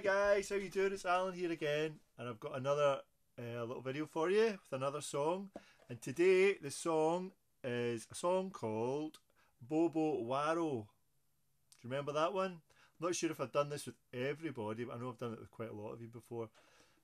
guys, how you doing? It's Allan here again, and I've got another uh, little video for you with another song. And today the song is a song called Bobo Waro. Do you remember that one? I'm not sure if I've done this with everybody, but I know I've done it with quite a lot of you before.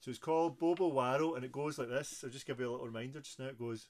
So it's called Bobo Waro, and it goes like this. I'll just give you a little reminder just now. It goes.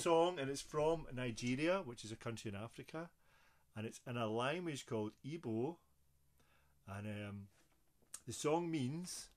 Song, and it's from Nigeria, which is a country in Africa, and it's in a language called Igbo, and um, the song means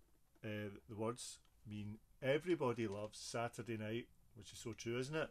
uh, the words mean everybody loves Saturday night, which is so true, isn't it?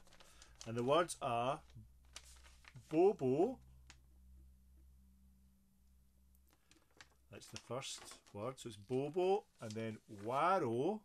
And the words are Bobo. That's the first word. So it's Bobo and then Waro.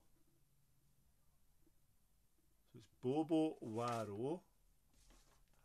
So it's Bobo Waro.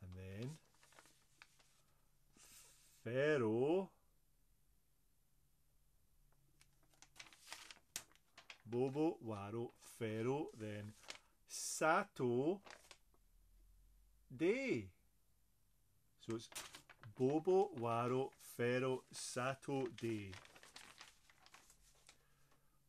And then Pharaoh. Bobo, Waro, Pharaoh, then Sato, Day. So it's Bobo, Waro, Pharaoh, Sato, Day.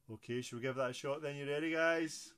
Okay, should we give that a shot then? You ready, guys?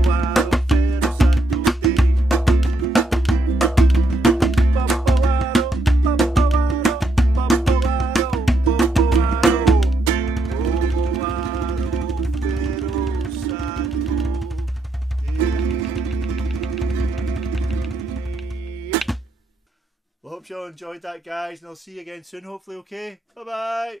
Hope you all enjoyed that, guys, and I'll see you again soon, hopefully, okay? Bye bye.